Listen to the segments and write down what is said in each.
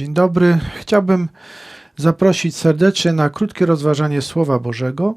Dzień dobry. Chciałbym zaprosić serdecznie na krótkie rozważanie Słowa Bożego.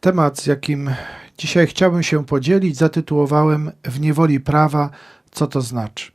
Temat, z jakim dzisiaj chciałbym się podzielić, zatytułowałem W niewoli prawa, co to znaczy.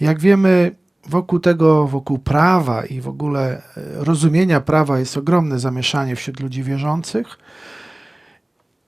Jak wiemy, wokół tego, wokół prawa i w ogóle e, rozumienia prawa jest ogromne zamieszanie wśród ludzi wierzących.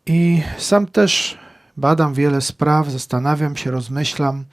I sam też badam wiele spraw, zastanawiam się, rozmyślam,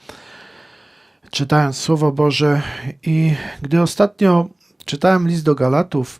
czytając Słowo Boże. I gdy ostatnio czytałem list do Galatów,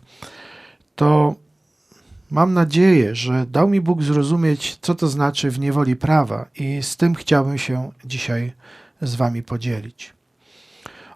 to mam nadzieję, że dał mi Bóg zrozumieć, co to znaczy w niewoli prawa, i z tym chciałbym się dzisiaj z Wami podzielić.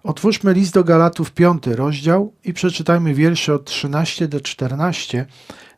Otwórzmy list do Galatów, piąty rozdział i przeczytajmy wiersze od 13 do 14.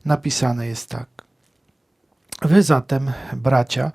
Napisane jest tak. Wy zatem, bracia,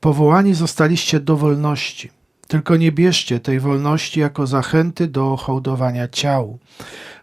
powołani zostaliście do wolności. Tylko nie bierzcie tej wolności jako zachęty do hołdowania ciału.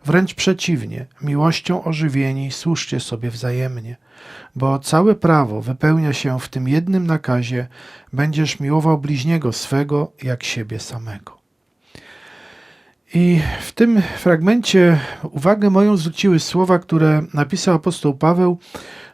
Wręcz przeciwnie, miłością ożywieni służcie sobie wzajemnie, bo całe prawo wypełnia się w tym jednym nakazie: będziesz miłował bliźniego swego jak siebie samego. I w tym fragmencie uwagę moją zwróciły słowa, które napisał apostoł Paweł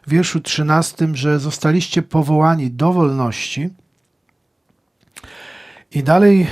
w wierszu 13, że zostaliście powołani do wolności. I dalej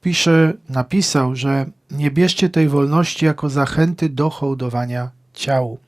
pisze, napisał, że nie bierzcie tej wolności jako zachęty do hołdowania ciału.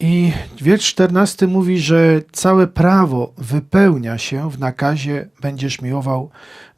I wiersz 14 mówi, że całe prawo wypełnia się w nakazie będziesz miłował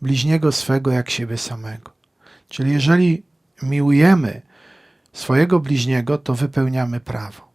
bliźniego swego jak siebie samego. Czyli jeżeli miłujemy swojego bliźniego, to wypełniamy prawo.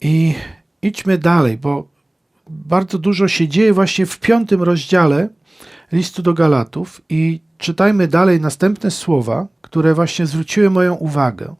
I idźmy dalej, bo bardzo dużo się dzieje właśnie w piątym rozdziale listu do Galatów i czytajmy dalej następne słowa, które właśnie zwróciły moją uwagę.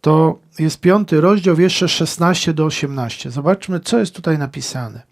To jest piąty rozdział, wiersze 16 do 18. Zobaczmy, co jest tutaj napisane.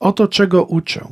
Oto czego uczę.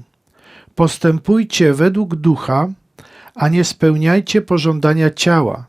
Postępujcie według ducha, a nie spełniajcie pożądania ciała.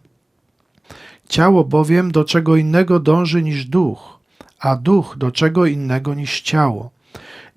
Ciało bowiem do czego innego dąży niż duch, a duch do czego innego niż ciało.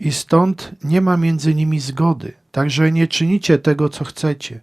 I stąd nie ma między nimi zgody, także nie czynicie tego, co chcecie.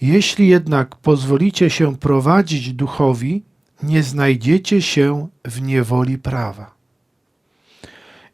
Jeśli jednak pozwolicie się prowadzić duchowi, nie znajdziecie się w niewoli prawa.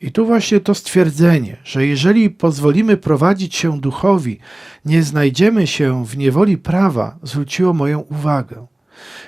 I tu właśnie to stwierdzenie, że jeżeli pozwolimy prowadzić się duchowi, nie znajdziemy się w niewoli prawa, zwróciło moją uwagę.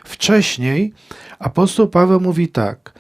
Wcześniej apostoł Paweł mówi tak: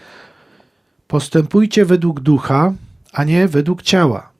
Postępujcie według ducha, a nie według ciała,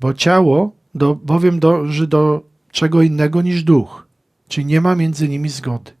bo ciało do, bowiem dąży do czego innego niż duch, czyli nie ma między nimi zgody.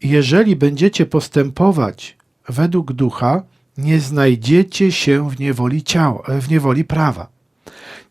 I jeżeli będziecie postępować według ducha, nie znajdziecie się w niewoli ciała, w niewoli prawa.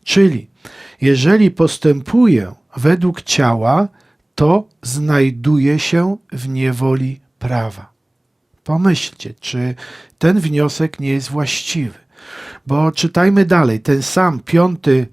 Czyli jeżeli postępuję według ciała, to znajduję się w niewoli prawa. Pomyślcie, czy ten wniosek nie jest właściwy. Bo czytajmy dalej, ten sam piąty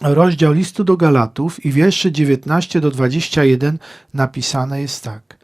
rozdział listu do Galatów i wiersze 19 do 21 napisane jest tak.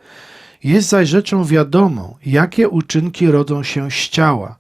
Jest zaś rzeczą wiadomą, jakie uczynki rodzą się z ciała.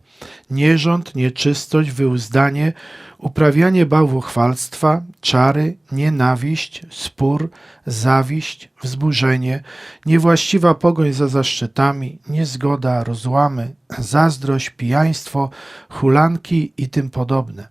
Nierząd, nieczystość, wyuzdanie, uprawianie bałwochwalstwa, czary, nienawiść, spór, zawiść, wzburzenie, niewłaściwa pogoń za zaszczytami, niezgoda, rozłamy, zazdrość, pijaństwo, hulanki i tym podobne.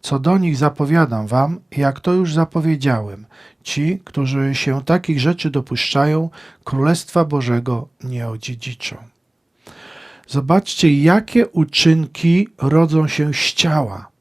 Co do nich zapowiadam wam, jak to już zapowiedziałem, ci, którzy się takich rzeczy dopuszczają, Królestwa Bożego nie odziedziczą. Zobaczcie, jakie uczynki rodzą się z ciała.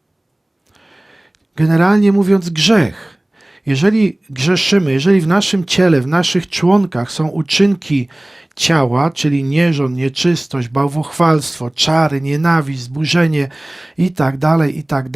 Generalnie mówiąc, grzech. Jeżeli grzeszymy, jeżeli w naszym ciele, w naszych członkach są uczynki ciała, czyli nierząd, nieczystość, bałwochwalstwo, czary, nienawiść, zburzenie i tak dalej, i tak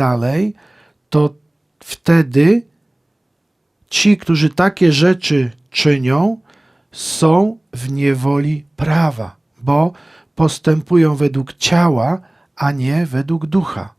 to wtedy ci, którzy takie rzeczy czynią, są w niewoli prawa, bo postępują według ciała, a nie według ducha.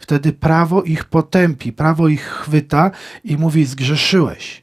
Wtedy prawo ich potępi, prawo ich chwyta i mówi: Zgrzeszyłeś.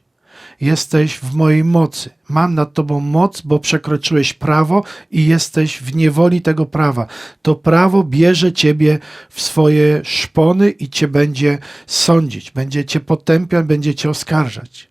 Jesteś w mojej mocy. Mam nad tobą moc, bo przekroczyłeś prawo i jesteś w niewoli tego prawa. To prawo bierze ciebie w swoje szpony i cię będzie sądzić, będzie cię potępiać, będzie cię oskarżać.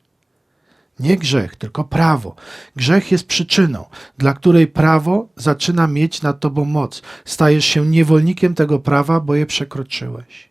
Nie grzech, tylko prawo. Grzech jest przyczyną, dla której prawo zaczyna mieć nad tobą moc. Stajesz się niewolnikiem tego prawa, bo je przekroczyłeś.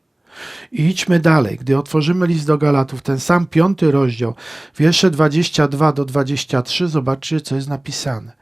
I idźmy dalej. Gdy otworzymy list do Galatów, ten sam piąty rozdział, wiersze 22 do 23, zobaczcie, co jest napisane.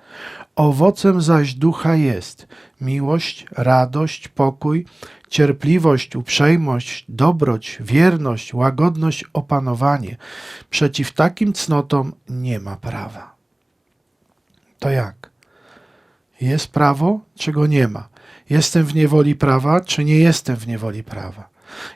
Owocem zaś ducha jest miłość, radość, pokój, cierpliwość, uprzejmość, dobroć, wierność, łagodność, opanowanie. Przeciw takim cnotom nie ma prawa. To jak? Jest prawo, czy go nie ma? Jestem w niewoli prawa, czy nie jestem w niewoli prawa?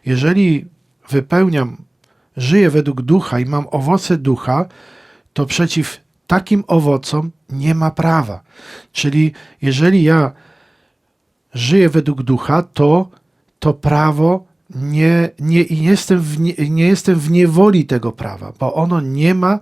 Jeżeli wypełniam, żyję według ducha i mam owoce ducha, to przeciw takim owocom nie ma prawa. Czyli jeżeli ja żyję według ducha, to to prawo nie, nie, i jestem w, nie, nie jestem w niewoli tego prawa, bo ono nie ma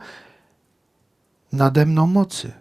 nade mną mocy.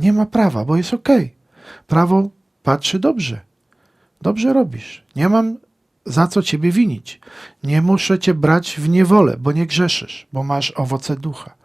Nie ma prawa, bo jest ok. Prawo patrzy dobrze. Dobrze robisz. Nie mam za co ciebie winić. Nie muszę cię brać w niewolę, bo nie grzeszysz, bo masz owoce ducha.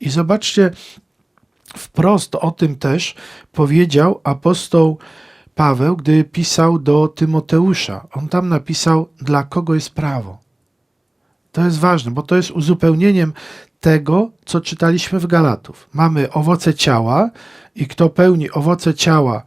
I zobaczcie, wprost o tym też powiedział apostoł Paweł, gdy pisał do Tymoteusza. On tam napisał, dla kogo jest prawo. To jest ważne, bo to jest uzupełnieniem tego, co czytaliśmy w Galatów. Mamy owoce ciała i kto pełni owoce ciała,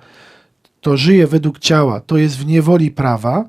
to żyje według ciała, to jest w niewoli prawa.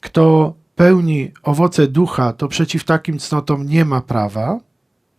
Kto pełni owoce ducha, to przeciw takim cnotom nie ma prawa.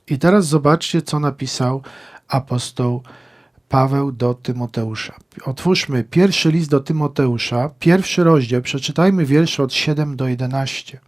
I teraz zobaczcie, co napisał apostoł Paweł do Tymoteusza. Otwórzmy pierwszy list do Tymoteusza, pierwszy rozdział, przeczytajmy wiersze od 7 do 11.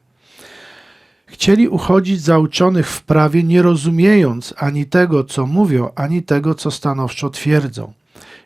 Chcieli uchodzić za uczonych w prawie, nie rozumiejąc ani tego, co mówią, ani tego, co stanowczo twierdzą.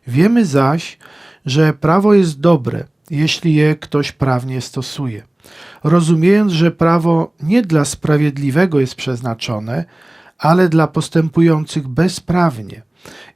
Wiemy zaś, że prawo jest dobre, jeśli je ktoś prawnie stosuje. Rozumiejąc, że prawo nie dla sprawiedliwego jest przeznaczone, ale dla postępujących bezprawnie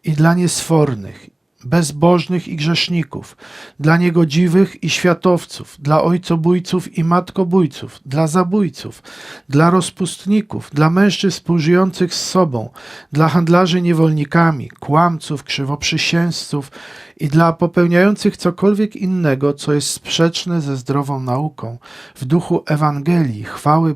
i dla niesfornych, bezbożnych i grzeszników, dla niegodziwych i światowców, dla ojcobójców i matkobójców, dla zabójców, dla rozpustników, dla mężczyzn współżyjących z sobą, dla handlarzy niewolnikami, kłamców, krzywoprzysięzców i dla popełniających cokolwiek innego, co jest sprzeczne ze zdrową nauką, w duchu Ewangelii, chwały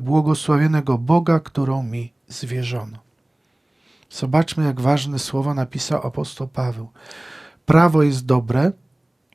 błogosławionego Boga, którą mi zwierzono. Zobaczmy, jak ważne słowa napisał apostoł Paweł. Prawo jest dobre,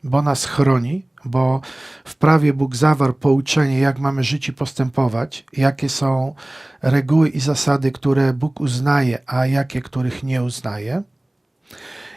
bo nas chroni, bo w prawie Bóg zawarł pouczenie, jak mamy żyć i postępować, jakie są reguły i zasady, które Bóg uznaje, a jakie, których nie uznaje.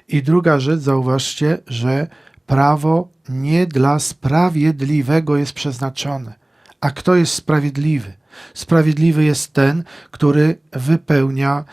I druga rzecz, zauważcie, że prawo nie dla sprawiedliwego jest przeznaczone. A kto jest sprawiedliwy? Sprawiedliwy jest ten, który wypełnia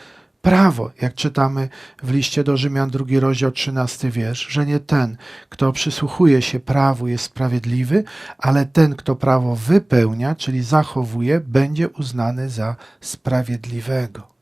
prawo, jak czytamy w liście do Rzymian, drugi rozdział, trzynasty wiersz, że nie ten, kto przysłuchuje się prawu, jest sprawiedliwy, ale ten, kto prawo wypełnia, czyli zachowuje, będzie uznany za sprawiedliwego.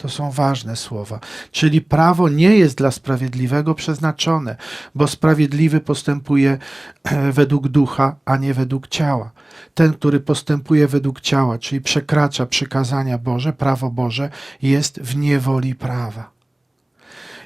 To są ważne słowa. Czyli prawo nie jest dla sprawiedliwego przeznaczone, bo sprawiedliwy postępuje według ducha, a nie według ciała. Ten, który postępuje według ciała, czyli przekracza przykazania Boże, prawo Boże, jest w niewoli prawa.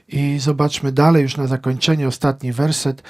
I zobaczmy dalej, już na zakończenie, ostatni werset.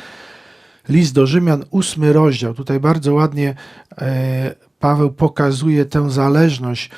List do Rzymian, ósmy rozdział. Tutaj bardzo ładnie e, Paweł pokazuje tę zależność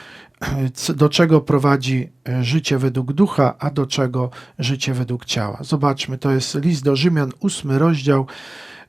do czego prowadzi e, życie według ducha, a do czego życie według ciała. Zobaczmy, to jest list do Rzymian, ósmy rozdział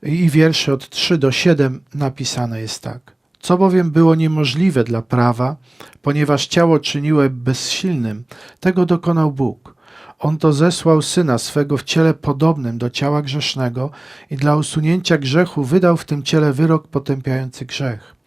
i wiersze od 3 do 7 napisane jest tak. Co bowiem było niemożliwe dla prawa, ponieważ ciało czyniło bezsilnym, tego dokonał Bóg. On to zesłał syna swego w ciele podobnym do ciała grzesznego i dla usunięcia grzechu wydał w tym ciele wyrok potępiający grzech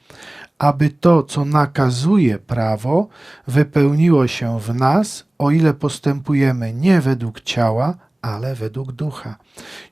aby to, co nakazuje prawo, wypełniło się w nas, o ile postępujemy nie według ciała, ale według ducha.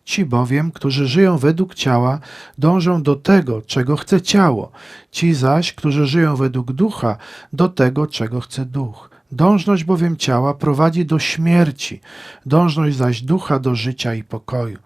Ci bowiem, którzy żyją według ciała, dążą do tego, czego chce ciało, ci zaś, którzy żyją według ducha, do tego, czego chce duch. Dążność bowiem ciała prowadzi do śmierci, dążność zaś ducha do życia i pokoju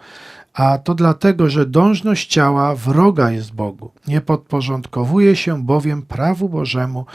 a to dlatego, że dążność ciała wroga jest Bogu. Nie podporządkowuje się bowiem prawu Bożemu,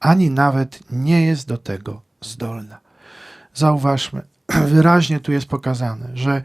ani nawet nie jest do tego zdolna. Zauważmy, wyraźnie tu jest pokazane, że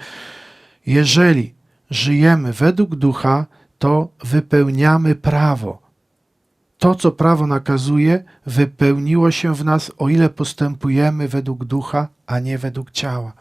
jeżeli żyjemy według ducha, to wypełniamy prawo. To, co prawo nakazuje, wypełniło się w nas, o ile postępujemy według ducha, a nie według ciała.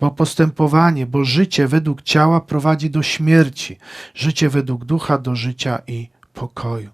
Bo postępowanie, bo życie według ciała prowadzi do śmierci, życie według ducha do życia i pokoju.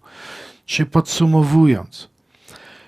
Czyli podsumowując,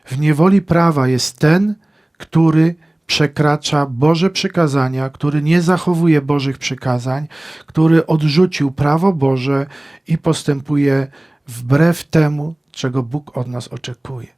w niewoli prawa jest ten, który przekracza Boże przykazania, który nie zachowuje Bożych przykazań, który odrzucił prawo Boże i postępuje wbrew temu, czego Bóg od nas oczekuje.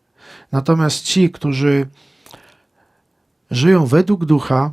Natomiast ci, którzy żyją według ducha,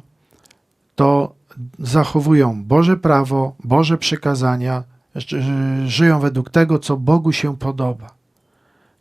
to zachowują Boże prawo, Boże przykazania, ży- żyją według tego, co Bogu się podoba.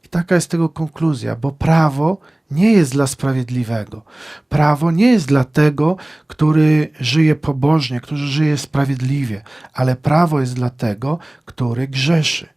I taka jest tego konkluzja, bo prawo nie jest dla sprawiedliwego. Prawo nie jest dla tego, który żyje pobożnie, który żyje sprawiedliwie, ale prawo jest dla tego, który grzeszy.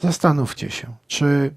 Zastanówcie się, czy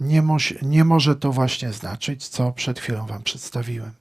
nie, moś, nie może to właśnie znaczyć, co przed chwilą Wam przedstawiłem.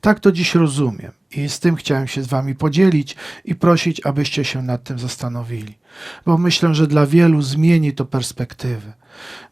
Tak to dziś rozumiem i z tym chciałem się z Wami podzielić i prosić, abyście się nad tym zastanowili, bo myślę, że dla wielu zmieni to perspektywę,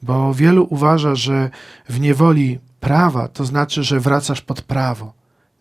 bo wielu uważa, że w niewoli prawa to znaczy, że wracasz pod prawo.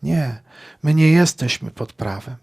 Nie, my nie jesteśmy pod prawem.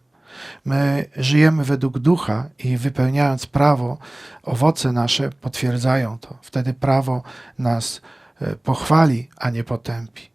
My żyjemy według ducha i wypełniając prawo, owoce nasze potwierdzają to. Wtedy prawo nas e, pochwali, a nie potępi.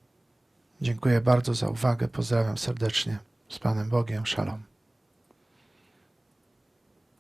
Dziękuję bardzo za uwagę. Pozdrawiam serdecznie z Panem Bogiem. Shalom.